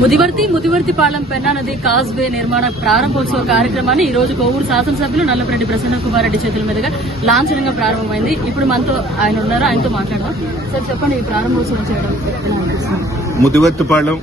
ముదివర్తి ముదివర్తి పాలెం పెన్నా నది కాజ్వే నిర్మాణ ప్రారంభోత్సవ కార్యక్రమాన్ని ఈ రోజు కోవూరు శాసనసభ్యులు నల్లపరెడ్డి ప్రసన్న కుమార్ రెడ్డి చేతుల మీదుగా లాంఛనంగా ప్రారంభమైంది. ఇప్పుడు మనతో ఆయన ఉన్నారు? ఆయనతో మాట్లాడదాం. సార్ చెప్పండి ఈ ప్రారంభోత్సవం చేయడం ఎలా ముదివర్తిపాళెం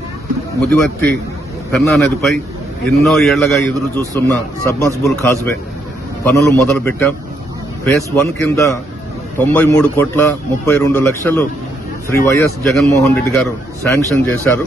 ముదివర్తి పెన్నా నదిపై ఎన్నో ఏళ్ళగా ఎదురు చూస్తున్న సబ్మర్సిబుల్ కాజ్వే పనులు మొదలుపెట్టాం. ఫేజ్ వన్ కింద తొంభై మూడు కోట్ల ముప్పై రెండు లక్షలు శ్రీ వైఎస్ జగన్మోహన్ రెడ్డి గారు శాంక్షన్ చేశారు.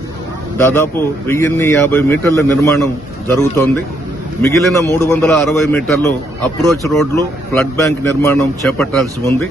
దాదాపు వెయ్యిన్ని యాభై మీటర్ల నిర్మాణం జరుగుతోంది. మిగిలిన మూడు వందల అరవై మీటర్లు అప్రోచ్ రోడ్లు ఫ్లడ్ బ్యాంక్ నిర్మాణం చేపట్టాల్సి ఉంది.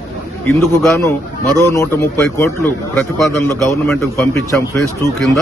ఇందుకు గాను మరో నూట ముప్పై కోట్లు ప్రతిపాదనలు గవర్నమెంట్కు పంపించాం ఫేజ్ టూ కింద.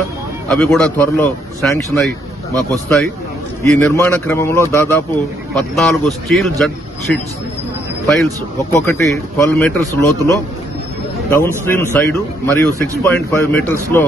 అవి కూడా త్వరలో శాంక్షన్ అయి మాకు వస్తాయి ఈ నిర్మాణ క్రమంలో దాదాపు పద్నాలుగు స్టీల్ జడ్ షీట్స్ ఫైల్స్ ఒక్కొక్కటి ట్వెల్వ్ మీటర్స్ లోతులో డౌన్ స్ట్రీమ్ సైడ్ మరియు సిక్స్ పాయింట్ ఫైవ్ మీటర్స్లో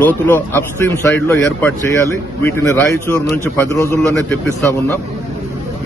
లోతులో అప్ స్ట్రీమ్ సైడ్లో ఏర్పాటు చేయాలి. వీటిని రాయచూరు నుంచి పది రోజుల్లోనే తెప్పిస్తా ఉన్నాం.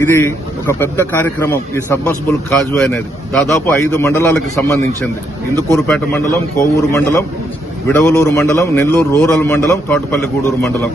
ఇది ఒక పెద్ద కార్యక్రమం. ఈ సబ్మర్సిబుల్ కాజు అనేది. దాదాపు ఐదు మండలాలకు సంబంధించింది. ఇందుకూరుపేట మండలం కోవూరు మండలం విడవలూరు మండలం నెల్లూరు రూరల్ మండలం తోటపల్లి గూడూరు మండలం.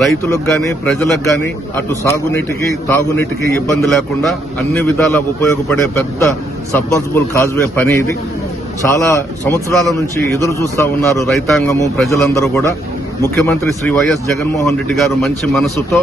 రైతులకు గాని ప్రజలకు గాని అటు సాగునీటికి తాగునీటికి ఇబ్బంది లేకుండా అన్ని విధాలా ఉపయోగపడే పెద్ద సబ్మర్సిబుల్ కాజ్వే పని ఇది. చాలా సంవత్సరాల నుంచి ఎదురు చూస్తా ఉన్నారు రైతాంగము ప్రజలందరూ కూడా. ముఖ్యమంత్రి శ్రీ వైఎస్ జగన్మోహన్ రెడ్డి గారు మంచి మనసుతో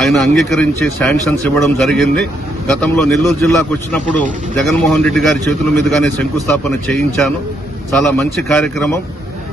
ఆయన అంగీకరించి శాంక్షన్స్ ఇవ్వడం జరిగింది. గతంలో నెల్లూరు జిల్లాకు వచ్చినప్పుడు జగన్మోహన్ రెడ్డి గారి చేతుల మీదుగానే శంకుస్థాపన చేయించాను. చాలా మంచి కార్యక్రమం.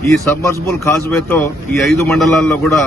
ఈ సబ్మర్సిబుల్ కాజ్వేతో ఈ ఐదు మండలాల్లో కూడా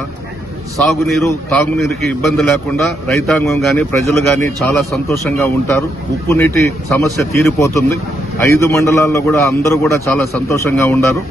సాగునీరు తాగునీరుకి ఇబ్బంది లేకుండా రైతాంగం గాని ప్రజలు గాని చాలా సంతోషంగా ఉంటారు. ఉప్పు నీటి సమస్య తీరిపోతుంది. ఐదు మండలాల్లో కూడా అందరూ కూడా చాలా సంతోషంగా ఉన్నారు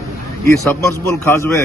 ఈ సబ్మర్సిబుల్ కాజ్వే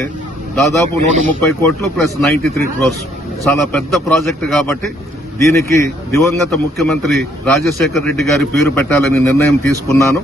దాదాపు నూట ముప్పై కోట్లు ప్లస్ నైన్టీ త్రీ క్రోర్స్. చాలా పెద్ద ప్రాజెక్టు కాబట్టి దీనికి దివంగత ముఖ్యమంత్రి రాజశేఖర్ రెడ్డి గారి పేరు పెట్టాలని నిర్ణయం తీసుకున్నాను.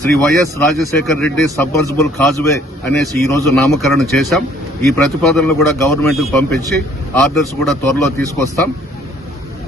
Shri YS Rajasekhar Reddy submersible causeway అనేసి ఈ రోజు నామకరణం చేశాం. ఈ ప్రతిపాదనలు కూడా గవర్నమెంట్కు పంపించి ఆర్డర్స్ కూడా త్వరలో తీసుకొస్తాం.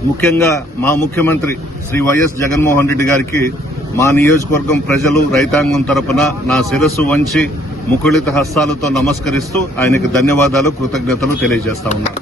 ముఖ్యంగా మా ముఖ్యమంత్రి శ్రీ వైఎస్ జగన్మోహన్ రెడ్డి గారికి మా నియోజకవర్గం ప్రజలు రైతాంగం తరపున నా శిరస్సు వంచి ముకుళిత హస్తాలతో నమస్కరిస్తూ ఆయనకు ధన్యవాదాలు కృతజ్ఞతలు తెలియజేస్తా ఉన్నాను.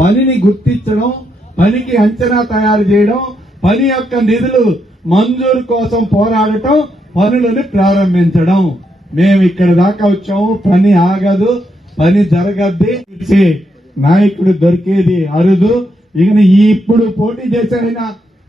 పనిని గుర్తించడం పనికి అంచనా తయారు చేయడం పని యొక్క నిధులు మంజూరు కోసం పోరాడటం పనులను ప్రారంభించడం. మేము ఇక్కడ దాకా వచ్చాము. పని ఆగదు పని జరగద్ది. నాయకుడు దొరికేది అరుదు. ఇక ఇప్పుడు పోటీ చేసే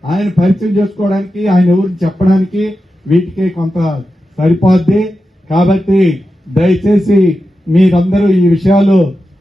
ఆయన పరిచయం చేసుకోవడానికి ఆయన ఎవరిని చెప్పడానికి వీటికి కొంత సరిపోద్ది. కాబట్టి దయచేసి మీరందరూ ఈ విషయాలు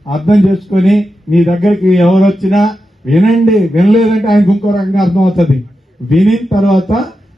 అర్థం చేసుకొని మీ దగ్గరికి ఎవరు వచ్చినా వినండి. వినలేదంటే ఆయనకు ఇంకో రకంగా అర్థం అవుతుంది వినిన తర్వాత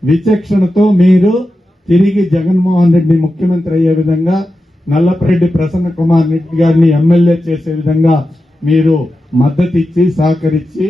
విచక్షణతో మీరు తిరిగి జగన్మోహన్ రెడ్డి ముఖ్యమంత్రి అయ్యే విధంగా నల్లపరెడ్డి ప్రసన్న కుమార్ రెడ్డి గారిని ఎమ్మెల్యే చేసే విధంగా మీరు మద్దతు ఇచ్చి సహకరించి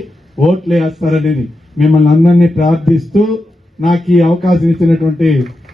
ఓట్లు వేస్తారనేది మిమ్మల్ని అందరినీ ప్రార్థిస్తూ నాకు ఈ అవకాశం ఇచ్చినటువంటి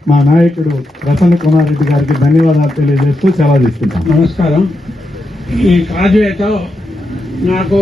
మా నాయకుడు ప్రసన్న కుమార్ రెడ్డి గారికి ధన్యవాదాలు తెలియజేస్తూ సెలవు తీసుకుంటాం. నమస్కారం. ఈ కాజువేతో నాకు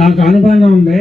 నాకు అనుబంధం ఉంది.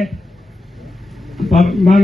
మన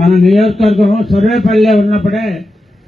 మన నియోజకవర్గం సర్వేపల్లి ఉన్నప్పుడే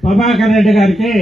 ప్రభాకర్ రెడ్డి గారికి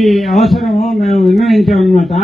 ఈ అవసరము మేము నిర్ణయించామన్నమాట.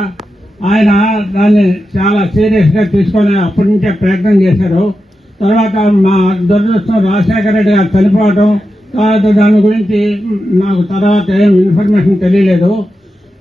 ఆయన దాన్ని చాలా సీరియస్గా తీసుకొని అప్పటి నుంచే ప్రయత్నం చేశారు. తర్వాత మా దురదృష్టం రాజశేఖర రెడ్డి గారు చనిపోవడం తర్వాత దాని గురించి నాకు తర్వాత ఏం ఇన్ఫర్మేషన్ తెలియలేదు.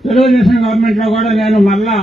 తెలుగుదేశం గవర్నమెంట్లో కూడా నేను మళ్ళా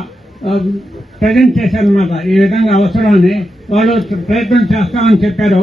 ప్రజెంట్ చేశాను అనమాట ఈ విధంగా అవసరమని వాళ్ళు ప్రయత్నం చేస్తామని చెప్పారు.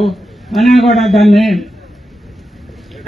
అయినా కూడా దాన్ని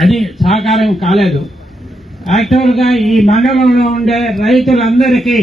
అది సహకారం కాలేదు. యాక్చువల్గా ఈ మండలంలో ఉండే రైతులందరికీ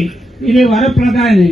ఇది వరప్రదాయని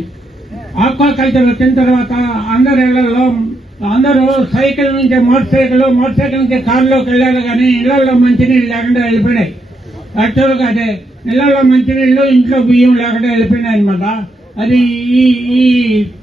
ఆక్వాకల్చర్ వచ్చిన తర్వాత అందరి ఇళ్ళలో అందరూ సైకిల్ నుంచి మోటార్ సైకిల్ మోటార్ సైకిల్ నుంచి కారులోకి వెళ్ళారు కానీ ఇళ్ళలో మంచినీళ్ళు లేకుండా వెళ్ళిపోయినాయి. యాక్చువల్గా అదే ఇళ్ళలో మంచినీళ్ళు ఇంట్లో బియ్యం లేకుండా వెళ్ళిపోయినాయి అనమాట అది ఈ ఈ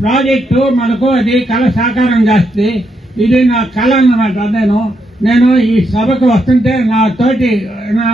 ప్రాజెక్టు మనకు అది కళ సాకారం చేస్తుంది ఇది నా కళ అనమాట నేను నేను ఈ సభకు వస్తుంటే నా తోటి నా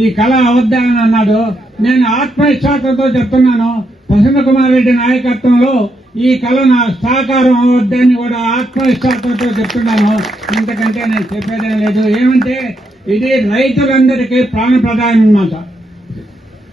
ఈ కళ అవద్దా అని అన్నాడు. నేను ఆత్మవిశ్వాసంతో చెప్తున్నాను. ప్రసన్న కుమార్ రెడ్డి నాయకత్వంలో ఈ కళ నా సహకారం అవద్దని కూడా ఆత్మవిశ్వాసంతో చెప్తున్నాను. ఇంతకంటే నేను చెప్పేదేం లేదు. ఏమంటే ఇది రైతులందరికీ ప్రాణప్రదాయం అన్నమాట.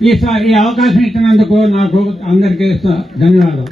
ఈ స- ఈ అవకాశం ఇచ్చినందుకు నాకు అందరికీ స- ధన్యవాదాలు.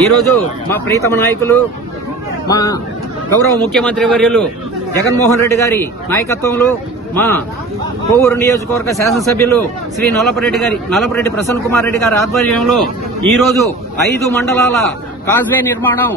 ఈరోజు మా ప్రీతమ నాయకులు మా గౌరవ ముఖ్యమంత్రి వర్యులు జగన్మోహన్ రెడ్డి గారి నాయకత్వంలో మా కొవ్వూరు నియోజకవర్గ శాసనసభ్యులు శ్రీ నల్లపరెడ్డి గారి నల్లపరెడ్డి ప్రసన్న కుమార్ రెడ్డి గారి ఆధ్వర్యంలో ఈ రోజు ఐదు మండలాల కాజ్వే నిర్మాణం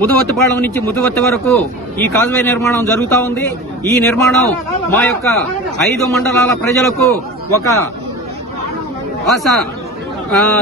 ముదువత్తిపాళెం నుంచి ముదువత్తి వరకు ఈ కాజ్వే నిర్మాణం జరుగుతా ఉంది. ఈ నిర్మాణం మా యొక్క ఐదు మండలాల ప్రజలకు ఒక ఆశ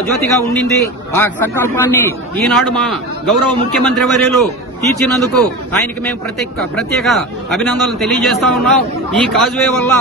జ్యోతిగా ఉండింది. ఆ సంకల్పాన్ని ఈనాడు మా గౌరవ ముఖ్యమంత్రి వర్యులు తీర్చినందుకు ఆయనకి మేము ప్రత్యేక ప్రత్యేక అభినందనలు తెలియజేస్తా ఉన్నాం. ఈ కాజువే వల్ల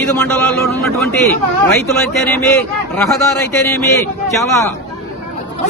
ఐదు మండలాల్లో ఉన్నటువంటి రైతులైతేనేమి రహదారైతేనేమి చాలా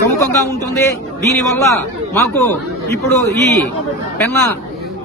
సముఖంగా ఉంటుంది. దీనివల్ల మాకు ఇప్పుడు ఈ పెన్న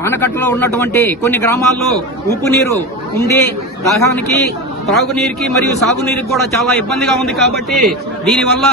ఆనకట్టలో ఉన్నటువంటి కొన్ని గ్రామాల్లో ఉప్పు నీరు ఉంది. దాహానికి త్రాగునీరుకి మరియు సాగునీరుకి కూడా చాలా ఇబ్బందిగా ఉంది కాబట్టి దీనివల్ల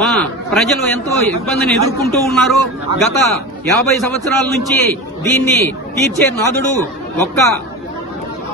మా ప్రజలు ఎంతో ఇబ్బందిని ఎదుర్కొంటూ ఉన్నారు. గత యాభై సంవత్సరాల నుంచి దీన్ని తీర్చే నాదుడు ఒక్క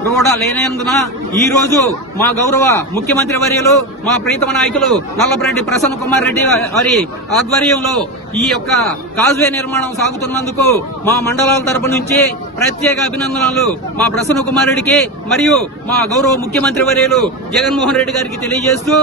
కూడా లేనందున ఈ రోజు మా గౌరవ ముఖ్యమంత్రి వర్యులు మా ప్రీతమ నాయకులు నల్లపరెడ్డి ప్రసన్న కుమార్ రెడ్డి వారి ఆధ్వర్యంలో ఈ యొక్క కాజ్వే నిర్మాణం సాగుతున్నందుకు మా మండలాల తరపు నుంచి ప్రత్యేక అభినందనలు మా ప్రసన్న కుమార్ రెడ్డికి మరియు మా గౌరవ ముఖ్యమంత్రి వర్యులు జగన్మోహన్ రెడ్డి గారికి తెలియజేస్తూ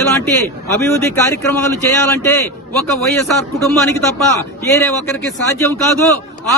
ఇలాంటి అభివృద్ధి కార్యక్రమాలు చేయాలంటే ఒక వైఎస్ఆర్ కుటుంబానికి తప్ప వేరే ఒకరికి సాధ్యం కాదు. ఆ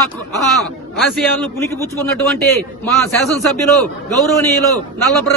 ఆశయాలను పుణికిపుచ్చుకున్నటువంటి మా శాసనసభ్యులు గౌరవనీయులు నల్లప్ర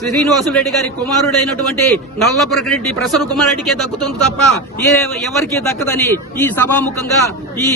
శ్రీనివాసులరెడ్డి గారి కుమారుడైనటువంటి నల్లప్రరెడ్డి ప్రసన్న కుమార్ రెడ్డికే దక్కుతుంది తప్ప ఏ ఎవరికీ దక్కదని ఈ సభాముఖంగా ఈ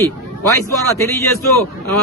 వాయిస్ ద్వారా తెలియజేస్తూ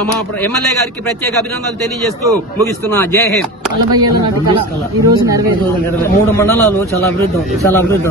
మా ఎమ్మెల్యే గారికి ప్రత్యేక అభినందనలు తెలియజేస్తూ ముగిస్తున్నా. జై హింద్. మూడు మండలాలు చాలా అభివృద్ధి చాలా అభివృద్ధి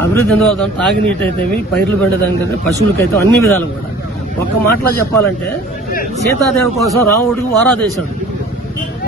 అభివృద్ధి అవుతాం తాగునీటి అయితేవి పైర్లు పెట్టడానికి పశువులకైతే అన్ని విధాలు కూడా. ఒక్క మాటలో చెప్పాలంటే సీతాదేవి కోసం రాముడికి వారాదేశాడు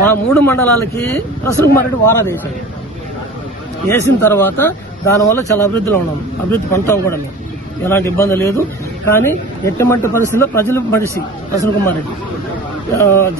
మా మూడు మండలాలకి ప్రసన్న కుమార్ రెడ్డి వారాదేశాడు వేసిన తర్వాత దానివల్ల చాలా అభివృద్ధిలో ఉన్నాం. అభివృద్ధి పొందుతాం కూడా మేము. ఎలాంటి ఇబ్బంది లేదు. కానీ ఎట్టమంటి పరిస్థితుల్లో ప్రజలు మనిషి ప్రసన్న కుమార్ రెడ్డి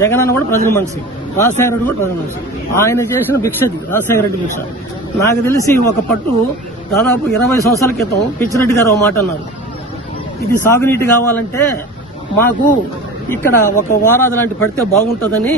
జగన్ అన్న కూడా ప్రజల మనిషి. రాజశేఖర రెడ్డి కూడా ప్రజల మనిషి. ఆయన చేసిన భిక్షది రాజశేఖర రెడ్డి భిక్ష. నాకు తెలిసి ఒక పట్టు దాదాపు ఇరవై సంవత్సరాల క్రితం పిచ్చిరెడ్డి గారు ఒక మాట అన్నారు. ఇది సాగునీటి కావాలంటే మాకు ఇక్కడ ఒక వారాది లాంటి పడితే బాగుంటుందని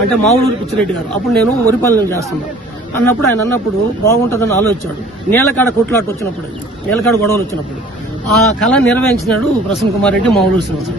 అంటే మామూలు పిచ్చిరెడ్డి గారు. అప్పుడు నేను వరిపాలన చేస్తున్నా. అన్నప్పుడు ఆయన అన్నప్పుడు బాగుంటుందని ఆలోచించాడు. నీళ్ళకాడ కొట్లాట వచ్చినప్పుడు నీళ్ళకాడ గొడవలు వచ్చినప్పుడు. ఆ కళ నిర్వహించినాడు ప్రసన్న కుమార్ రెడ్డి మామూలు శ్రీనివాస.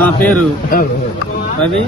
నా పేరు రవి.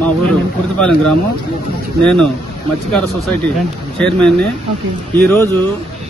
మా ఊరు కుర్తిపాలెం గ్రామం. నేను మత్స్యకార సొసైటీ చైర్మన్ని. ఈ రోజు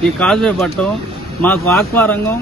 ఈ కాజువే పట్టం మాకు ఆక్వా రంగం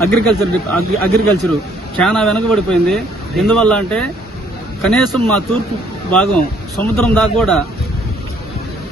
అగ్రికల్చర్ అగ్రి- అగ్రికల్చర్ చాలా వెనుకబడిపోయింది. ఎందువల్ల అంటే కనీసం మా తూర్పు భాగం సముద్రం దాకా కూడా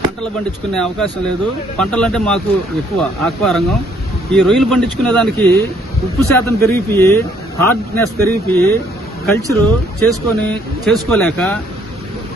పంటలు పండించుకునే అవకాశం లేదు. పంటలు అంటే మాకు ఎక్కువ ఆక్వా రంగం. ఈ రొయ్యలు పండించుకునే దానికి ఉప్పు శాతం పెరిగిపోయి హార్డ్నెస్ పెరిగిపోయి కల్చరు చేసుకొని చేసుకోలేక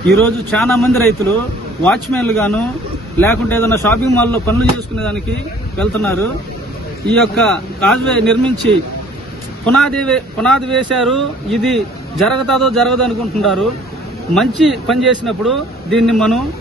ఈరోజు చాలా మంది రైతులు వాచ్మెన్లు గాను లేకుంటే ఏదైనా షాపింగ్ మాల్లో పనులు చేసుకునే దానికి వెళ్తున్నారు. ఈ యొక్క కాజ్వే నిర్మించి పునాది వే- పునాది వేశారు. ఇది జరగతాదో జరగదు అనుకుంటున్నారు. మంచి పని చేసినప్పుడు దీన్ని మనం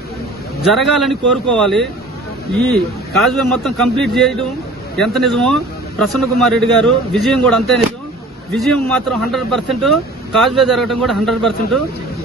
జరగాలని కోరుకోవాలి. ఈ కాజ్వే మొత్తం కంప్లీట్ చేయడం ఎంత నిజమో ప్రసన్న కుమార్ రెడ్డి గారు విజయం కూడా అంతే నిజం. విజయం మాత్రం హండ్రెడ్ పర్సెంట్ కాజ్వే జరగడం కూడా హండ్రెడ్ పర్సెంట్.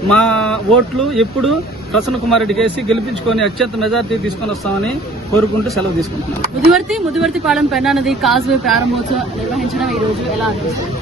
మా ఓట్లు ఎప్పుడు ప్రసన్న కుమార్ రెడ్డికి వేసి గెలిపించుకొని అత్యంత మెజార్టీ తీసుకొని వస్తామని కోరుకుంటూ సెలవు తీసుకుంటున్నాను ముదివర్తి ముదివర్తి పాలెం పెన్నా నది కాజ్వే ప్రారంభోత్సవం నిర్వహించడం ఈ రోజు ఎలా అనిపిస్తుంది?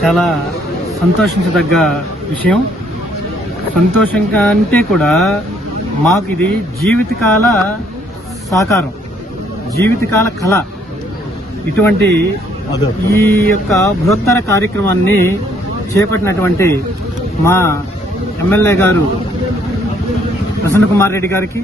చాలా సంతోషించదగ్గ విషయం. సంతోషంగా అంటే కూడా మాకు ఇది జీవితకాల సాకారం జీవితకాల కళ. ఇటువంటి ఈ యొక్క బృహత్తర కార్యక్రమాన్ని చేపట్టినటువంటి మా ఎమ్మెల్యే గారు ప్రసన్న కుమార్ రెడ్డి గారికి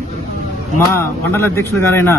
మా మండల అధ్యక్షులు గారైన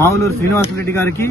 మావులూరు శ్రీనివాసరెడ్డి గారికి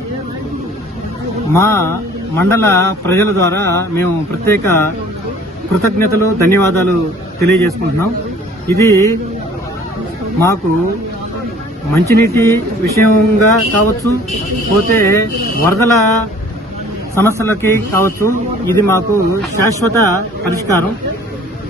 మా మండల ప్రజల ద్వారా మేము ప్రత్యేక కృతజ్ఞతలు ధన్యవాదాలు తెలియజేసుకుంటున్నాం. ఇది మాకు మంచినీటి విషయంగా కావచ్చు పోతే వరదల సమస్యలకి కావచ్చు ఇది మాకు శాశ్వత పరిష్కారం.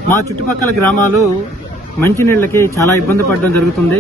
మా చుట్టుపక్కల గ్రామాలు మంచినీళ్ళకి చాలా ఇబ్బంది పడడం జరుగుతుంది.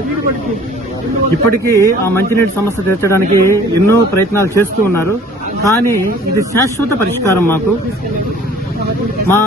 ఇప్పటికీ ఆ మంచినీటి సమస్య తీర్చడానికి ఎన్నో ప్రయత్నాలు చేస్తూ ఉన్నారు. కానీ ఇది శాశ్వత పరిష్కారం మాకు. మా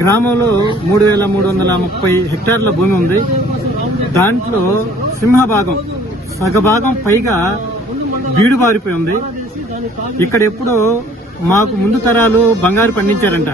గ్రామంలో మూడు వేల మూడు వందల ముప్పై హెక్టార్ల భూమి ఉంది. దాంట్లో సింహభాగం సగభాగం పైగా బీడుబారిపోయి ఉంది. ఇక్కడ ఎప్పుడో మాకు ముందు తరాలు బంగారు పండించారంట.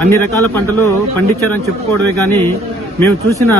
అన్ని రకాల పంటలు పండించారని చెప్పుకోవడమే కానీ మేము చూసిన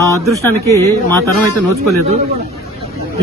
ఆ అదృష్టానికి మా తరం అయితే నోచుకోలేదు.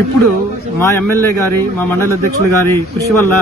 ఇప్పుడు మా ఎమ్మెల్యే గారి మా మండల అధ్యక్షులు గారి కృషి వల్ల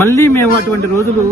మళ్ళీ మేము అటువంటి రోజులు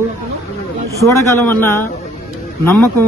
చూడగలమన్న నమ్మకం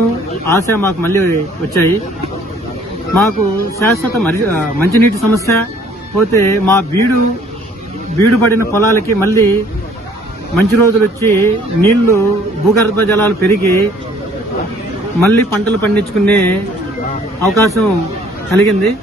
ఆశ మాకు మళ్ళీ వచ్చాయి. మాకు శాశ్వత మరి మంచినీటి సమస్య పోతే మా బీడు బీడు పడిన పొలాలకి మళ్ళీ మంచి రోజులు వచ్చి నీళ్ళు భూగర్భ జలాలు పెరిగి మళ్ళీ పంటలు పండించుకునే అవకాశం కలిగింది.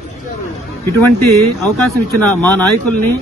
ఇటువంటి అవకాశం ఇచ్చిన మా నాయకుల్ని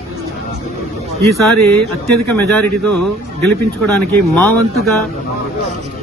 ఈసారి అత్యధిక మెజారిటీతో గెలిపించుకోవడానికి మా వంతుగా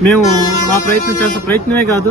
మేము మా ప్రయత్నం చేసే ప్రయత్నమే కాదు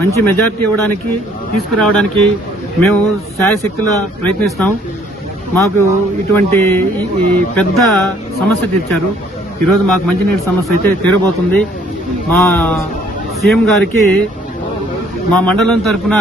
మంచి మెజారిటీ ఇవ్వడానికి తీసుకురావడానికి మేము శాయశక్తుల ప్రయత్నిస్తాం. మాకు ఇటువంటి ఈ- పెద్ద సమస్య తెచ్చారు ఈరోజు మాకు మంచినీటి సమస్య అయితే తీరబోతుంది. మా సీఎం గారికి మా మండలం తరఫున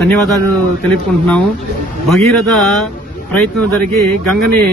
ధన్యవాదాలు తెలుపుకుంటున్నాము. భగీరథ ప్రయత్నం జరిగి గంగని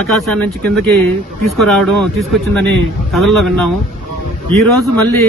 ఆకాశాన్ని నుంచి కిందకి తీసుకురావడం తీసుకొచ్చిందని కథల్లో విన్నాము. ఈరోజు మళ్ళీ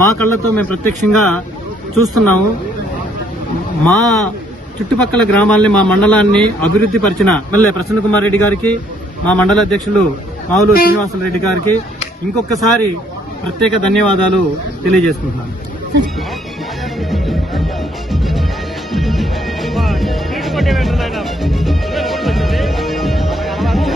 మా కళ్ళతో మేము ప్రత్యక్షంగా చూస్తున్నాము. మా చుట్టుపక్కల గ్రామాల్ని మా మండలాన్ని అభివృద్ధి పరిచిన మళ్ళీ ప్రసన్న కుమార్ రెడ్డి గారికి మా మండల అధ్యక్షులు మావులు శ్రీనివాసరెడ్డి గారికి ఇంకొకసారి ప్రత్యేక ధన్యవాదాలు తెలియజేసుకుంటున్నాను.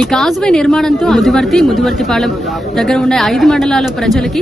ఈ కాజ్వే నిర్మాణంతో ముదివర్తి ముదివర్తిపాలెం దగ్గర ఉన్న ఐదు మండలాల ప్రజలకి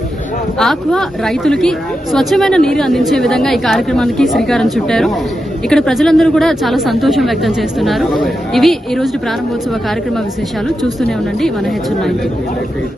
ఆక్వా రైతులకి స్వచ్ఛమైన నీరు అందించే విధంగా ఈ కార్యక్రమానికి శ్రీకారం చుట్టారు. ఇక్కడ ప్రజలందరూ కూడా చాలా సంతోషం వ్యక్తం చేస్తున్నారు. ఇవి ఈ రోజు ప్రారంభోత్సవ కార్యక్రమ విశేషాలు. చూస్తూనే ఉండండి మన హెచ్ఎన్ నైన్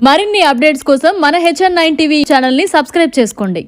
మరిన్ని అప్డేట్స్ కోసం మన హెచ్ఎన్ నైన్ టీవీ ఛానల్ని సబ్స్క్రైబ్ చేసుకోండి.